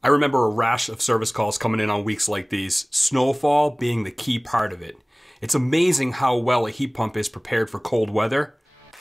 I remember a rash of service calls coming in on weeks like these, snowfall being the key part of it. It's amazing how well a heat pump is prepared for cold weather.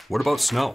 What about snow?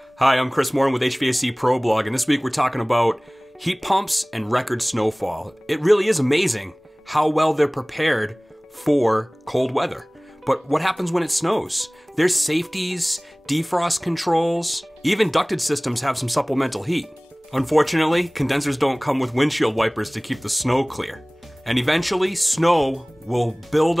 Hi, I'm Chris Morin with HVAC Pro Blog, and this week we're talking about heat pumps and record snowfall. It really is amazing how well they're prepared for cold weather. But what happens when it snows? There's safeties, defrost controls, even ducted systems have some supplemental heat. Unfortunately, condensers don't come with windshield wipers to keep the snow clear. And eventually, snow will build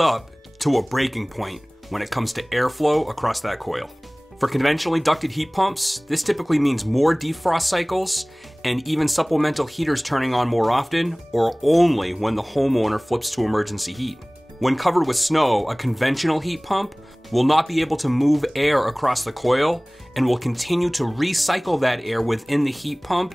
up to a breaking point when it comes to airflow across that coil. For conventionally ducted heat pumps, this typically means more defrost cycles and even supplemental heaters turning on more often or only when the homeowner flips to emergency heat. When covered with snow, a conventional heat pump will not be able to move air across the coil and will continue to recycle that air within the heat pump,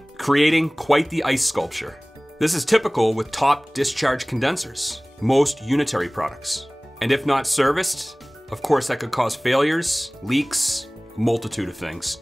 creating quite the ice sculpture. This is typical with top discharge condensers, most unitary products. And if not serviced, of course that could cause failures, leaks, multitude of things.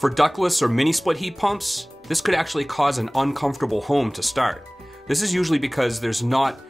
For ductless or mini split heat pumps, this could actually cause an uncomfortable home to start. This is usually because there's not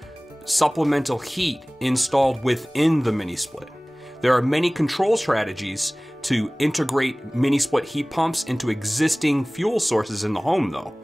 supplemental heat installed within the mini split. There are many control strategies to integrate mini split heat pumps into existing fuel sources in the home though.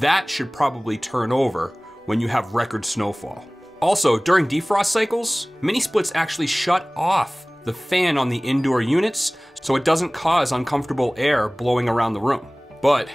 That should probably turn over when you have record snowfall. Also, during defrost cycles, mini splits actually shut off the fan on the indoor units so it doesn't cause uncomfortable air blowing around the room. But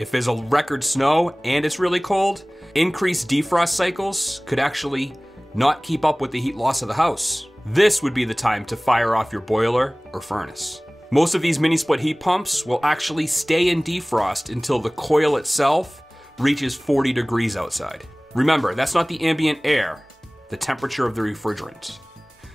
if there's a record snow and it's really cold, increased defrost cycles could actually not keep up with the heat loss of the house. This would be the time to fire off your boiler or furnace. Most of these mini split heat pumps will actually stay in defrost until the coil itself reaches 40 degrees outside. Remember, that's not the ambient air, the temperature of the refrigerant.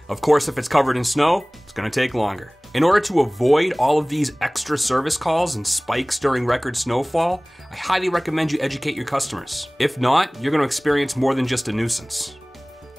Of course, if it's covered in snow, it's gonna take longer. In order to avoid all of these extra service calls and spikes during record snowfall, I highly recommend you educate your customers. If not, you're gonna experience more than just a nuisance.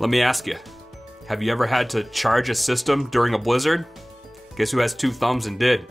Let me ask you, have you ever had to charge a system during a blizzard? Guess who has two thumbs and did?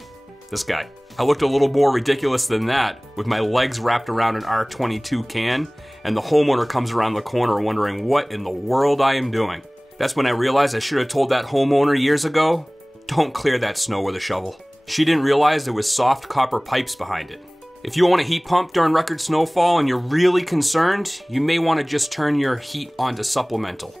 This guy. I looked a little more ridiculous than that, with my legs wrapped around an R22 can, and the homeowner comes around the corner wondering what in the world I am doing. That's when I realized I should have told that homeowner years ago, don't clear that snow with a shovel. She didn't realize there was soft copper pipes behind it. If you want a heat pump during record snowfall and you're really concerned, you may want to just turn your heat onto supplemental.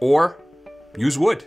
Or use wood.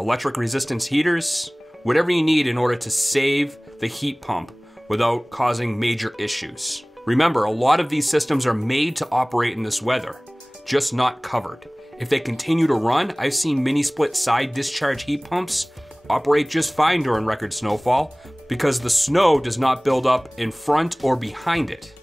Electric resistance heaters, whatever you need in order to save the heat pump without causing major issues. Remember, a lot of these systems are made to operate in this weather, just not covered. If they continue to run, I've seen mini split side discharge heat pumps operate just fine during record snowfall because the snow does not build up in front or behind it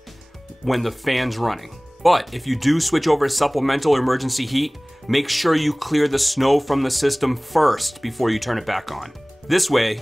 when the fan's running. But if you do switch over to supplemental emergency heat, make sure you clear the snow from the system first before you turn it back on. This way,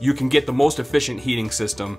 you can get the most efficient heating system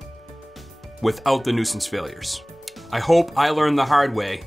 without the nuisance failures. I hope I learned the hard way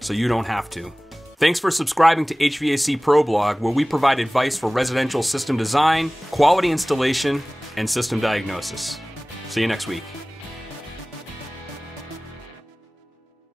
so you don't have to. Thanks for subscribing to HVAC Pro Blog, where we provide advice for residential system design, quality installation, and system diagnosis. See you next week.